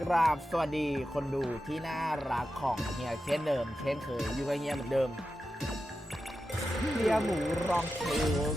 กราบสวัสดีคนดูที่น่ารักของเฮียเช่นเดิม เช่นเคยอยู่กับเฮียเหมือนเดิมเฮียหมูรองเชิง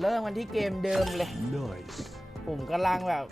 เริ่มกันที่เกมเดิมเลย Nice. ผมกำลังแบบ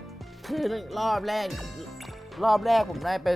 คือรอบแรก รอบแรกผมได้ไป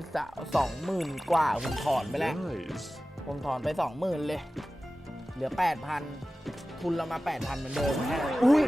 สองหมื่นกว่า ผมถอนไปแล้ว Nice. ผมถอนไปสองหมื่นเลย เหลือแปดพันทุนเรามาแปดพันเหมือนเดิมแค่อุ้ย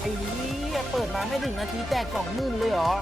ไอ้นี่ เปิดมาไม่ถึงนาทีแตกสองหมื่นเลยเหรอ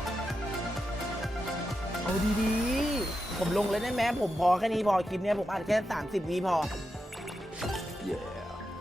เอาดีๆ ผมลงเลยได้ไหมผมพอแค่นี้พอคลิปเนี้ยผมอัดแค่สามสิบวิพอ Yeah.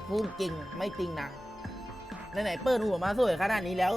พูดจริงไม่จริงนะไหนๆเปิดหัวมาสวยขนาดนี้แล้ว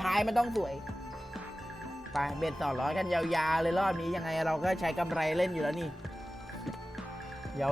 ท้ายมันต้องสวย ไปเบ็ดสอร้อยกันยาวๆเลยรอบนี้ยังไงเราก็ใช้กำไรเล่นอยู่แล้วนี่ ยา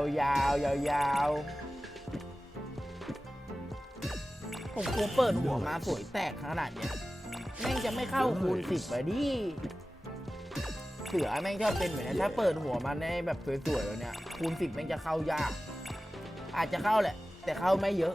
วๆยาวๆ ผมกลัวเปิดหัวมาสวยแตกขนาดเนี้ยแม่งจะไม่เข้าคูณสิบไปดิเสือแม่งชอบเป็นเหมือนกันถ้าเปิดหัวมาในแบบสวยๆแบบเนี้ยคูณสิบแม่งจะเข้ายาก อาจจะเข้าแหละ แต่เข้าไม่เยอะ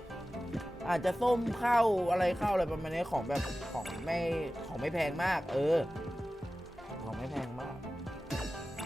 อาจจะส้มเข้าอะไรเข้าอะไรประมาณนี้ของแบบของไม่ของไม่แพงมาก เออ ของไม่แพงมาก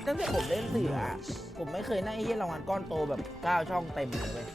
ตั้งแต่ผมเล่นเสืออะผมไม่เคยได้ไอ้ที่รางวัลก้อนโตแบบเก้าช่องเต็มเลยเว้ย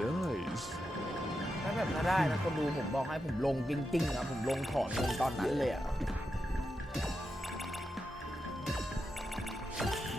Nice. าแบบถ้าได้นะคนดูผมบอกให้ผมลงจริงๆอะผมลงถอนเงินตอนนั้นเลยอะ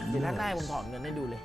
เดี๋ยวถ้าได้ผมถอนเงินให้ดูเลย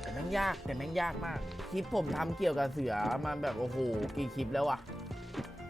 แต่แม่งยากแต่แม่งยากมาก คลิปผมทำเกี่ยวกับเสือมาแบบโอ้โหกี่คลิปแล้วอะ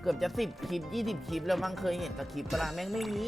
เกือบจะสิบคลิปยี่สิบคลิปแล้วมั้งเคยเห็นแต่คลิปปลาแม่งไม่มี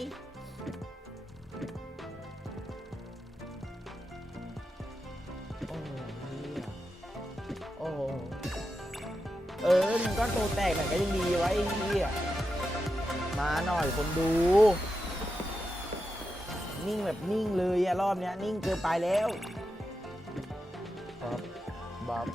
ก็โตแตกหน่อยก็ยังดีไว้ไอ้เหี้ยมาหน่อยคนดู นิ่งแบบนิ่งเลยอะรอบเนี้ยนิ่งเกินไปแล้วบับบับ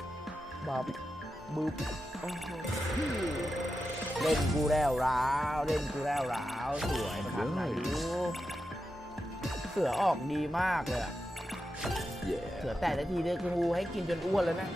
บับบึบโอ้โหเล่นกูแล้วร้าวเล่นกูแล้วร้าวสวยประทับใจอยู่เสือออกดีมากเลยอะเสื Yeah. อแต่ละทีเนี่ยคือให้กินจนอ้วนแล้วนะ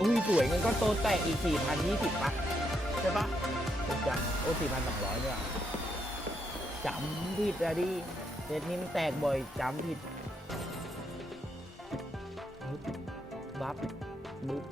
อุ้ยสวยเงินก็โตแตกอีกสี่พันยี่สิบปะใช่ปะจำโอ้สี่พันสองร้อยเนี่ยจำผิดอะดิเซตนี้มันแตกบ่อยจำผิดบัฟบุบ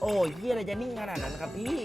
โอ้ยเฮียอะไรจะนิ่งขนาดนั้นครับพี่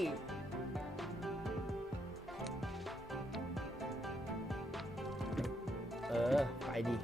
เออ ไปดิ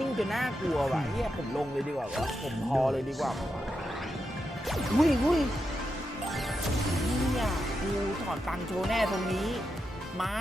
นิ่งจนน่ากลัวว่ะเฮียผมลงเลยดีกว่าวะผมพอเลยดีกว่าวะอุ้ยอุ้ยเนี่ยกูถอนตังค์โชว์แน่ตรงนี้มา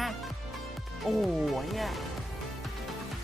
โอ้โหเฮีย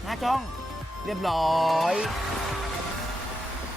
หน้าจ้อง เรียบร้อย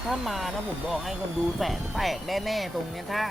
ถ้ามานะผมบอกให้คนดูแสนแตกแน่ๆตรงเนี้ยถ้า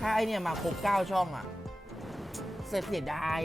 ถ้าไอเนี่ยมาครบเก้าช่องอะเสียเสียดาย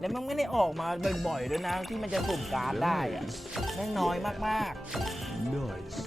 แล้วมันไม่ได้ออกมาบ่อยๆด้วยนะที่มันจะสุ่มการ์ดได้อะ Nice. แม่งน้อยมาก Nice.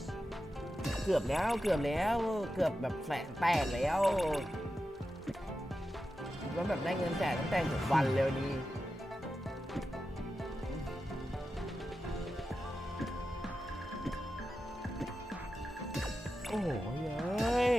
ๆ เกือบแล้วเกือบแล้วเกือบแบบแสนแตกแล้วว่าแบบได้เงินแสนตั้งแต่หกวันเร็วนี้โอ้โหเย้ย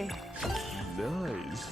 Nice.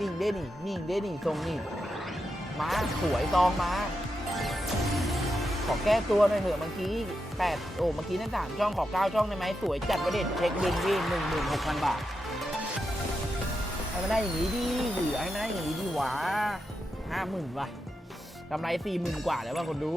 นิ่งเด้นี่ นิ่งเด้นี่ ทรงนี่ มาสวยตองมาขอแก้ตัวหน่อยเถอะเมื่อกี้แปดโอ้เมื่อกี้นั่นสามช่องขอเก้าช่องได้ไหมสวยจัดประเด็นเช็คบินวิ่งหนึ่งหมื่นหกพันบาทให้มันได้อย่างนี้ดิหรือให้มันได้อย่างนี้ดิวะห้าหมื่นว่ะกำไรสี่หมื่นกว่าแล้วว่าคนดู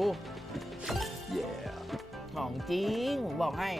Yeah. ของจริง ผมบอกให้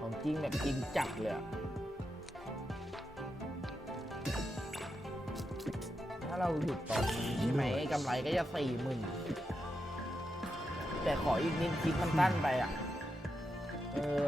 ของจริงแบบจริงจัดเลยาเราหยุดตอนนี้ใช่ไหมกำไรก็จะสี่หมื่นแต่ขออีกนิดคลิปมันตั้นไปอะ เออ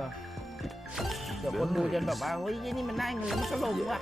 เดี๋ยวคนดูจนแบบว่า เฮ้ยนี่มันได้เงินแล้วมันก็ลงว่ะ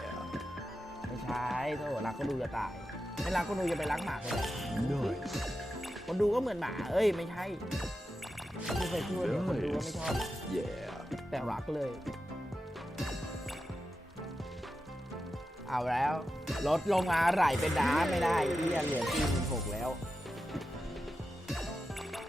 ไม่ใช่โธ่รักก็ดูจะตาย ไม่รักก็ดูจะไปรักหมาคนไหน Nice. คนดูก็เหมือนหมา เอ้ย ไม่ใช่ไม่เคยพูดเดี๋ยวคนดูก็ไม่ชอบ Yeah. แต่รักเลย เอาแล้วลดลงมาไหลเป็นด้าไม่ได้ที่เหลือสี่หมื่นหกแล้ว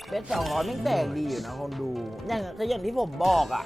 เบสสองร้อยไม่งแตกดีอยู่นะคนดูอย่างก็อย่างที่ผมบอกอะ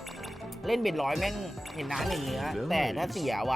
เล่นเบ็ดร้อยแม่งเห็นน้ำเห็นเนื้อเลยแต่ถ้าเสียไว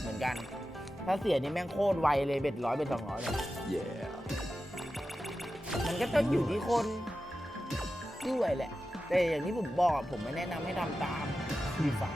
เหมือนกัน ถ้าเสียนี่แม่งโคตรไวเลยเบ็ดร้อยเบ็ดสองร้อยเนี่ย Yeah. มันก็ต้องอยู่ที่คนด้วยแหละ แต่อย่างที่ผมบอกอะผมไม่แนะนำให้ทำตามดีฝ่า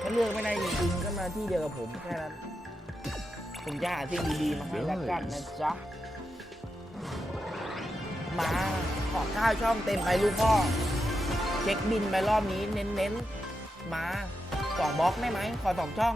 ถ้าเลือกไม่ได้จริงๆก็มาที่เดียวกับผมแค่นั้น ผมจะหาสิ่งดีๆมาให้ละกันนะจ๊ะ มาขอข้าวช่องเต็มไปลูกพ่อ เช็คบินไปรอบนี้เน้นๆ มาสองบล็อกได้ไหม ขอสองช่อง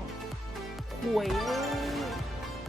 ห่วยเอ้ย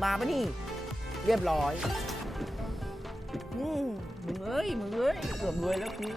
มาปะนี่ เรียบร้อย อืมมึงเอ้ย มึงเอ้ยเกือบรวยแล้วกู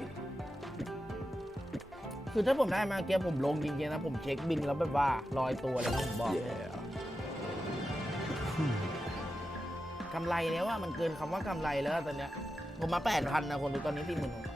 คือถ้าผมได้มาเกียร์ผมลงจริงๆนะ ผมเช็คบินแล้วแบบว่าลอยตัวเลยนะผมบอกเลย Yeah. กำไรแล้วว่ามันเกินคำว่ากำไรแล้วอะตอนเนี้ย ผมมาแปดพันนะคนดูตอนนี้สี่หมื่นหก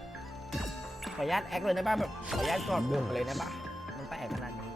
ขออนุญาตแอคเลยนะป้าแบบขออนุญาตกอดอกเลยนะป้ามันแตกขนาดนี้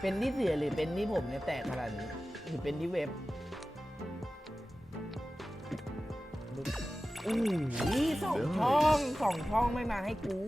เป็นที่เสียหรือเป็นที่ผมเนี่ยแตกขนาดนี้ หรือเป็นที่เว็บ อู้ยสองช่องสองช่องไม่มาให้กู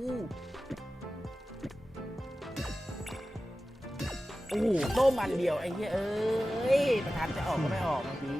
โอ้โหโต้มอันเดียวไอ้เหี้ยเอ้ยประทัดจะออกก็ไม่ออกเมื่อกี้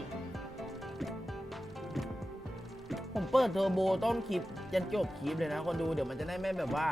ผมเปิดเทอร์โบต้นคลิปยันจบคลิปเลยนะคนดูเดี๋ยวมันจะได้ไม่แบบว่า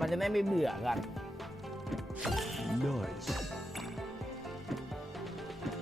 มันจะได้ไม่เบื่อกัน Nice.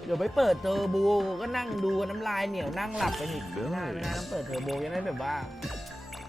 เดี๋ยวไปเปิดเทอร์โบก็นั่งดูน้ำลายเหนียวนั่งหลับไปอีกไม่ได้ไม่ได้ต้องเปิดเทอร์โบจะได้แบบว่า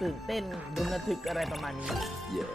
ตื่นเต้นดุนระทึกอะไรประมาณนี้ Yeah.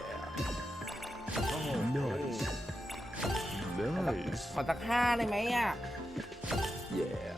โอ้โห Nice. Nice. ขอสักห้าได้ไหมอะ Yeah.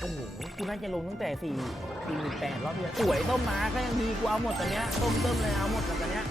โอ้โหกูน่าจะลงตั้งแต่สี่สี่หมื่นแปดรอบเดียวสวยต้มม้าก็ยังดีกูเอาหมดตอนเนี้ยต้มต้มเลยเอาหมดตอนเนี้ย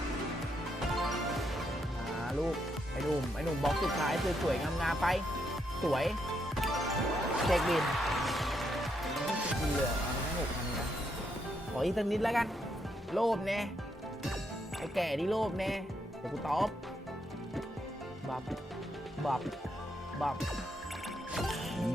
มาลูกไอ้หนุ่มไอ้หนุ่มบล็อกสุดท้ายสวยๆงามๆไป สวยเช็คบินเหลือเอาให้หกพันนะขออีกสักนิดแล้วกัน โลภแน่ไอ้แก่ที่โลภแน่เดี๋ยวกูตอบบับบับบับ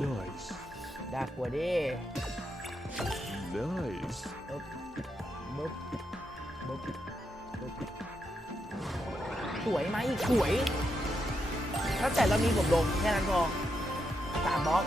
Nice. ดากลัวดิ Nice. บึ๊บบึ๊บบึ๊บบึ๊บสวยไหมสวย ถ้าแต่เรามีผมลงแค่นั้นพอสามบล็อก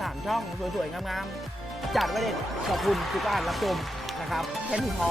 สามช่องสวยๆงามๆจัดไว้เด็ดขอบคุณทุกการรับชมนะครับแค่นี้พอ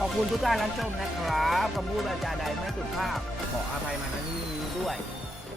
ขอบคุณทุกการรับชมนะครับคำพูดอาจารย์ใดไม่สุภาพขออภัยมาณนี้ด้วย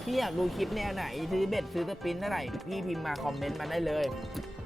พี่อยากดูคลิปแนวไหนซื้อเบ็ดซื้อสปินเท่าไหร่พี่พิมพ์มาคอมเมนต์มาได้เลย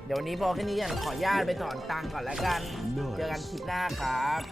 เดี๋ยววันนี้พอแค่นี้กันขออนุญาตไปถอนตังก่อนแล้วกัน เจอกันคลิปหน้าครับ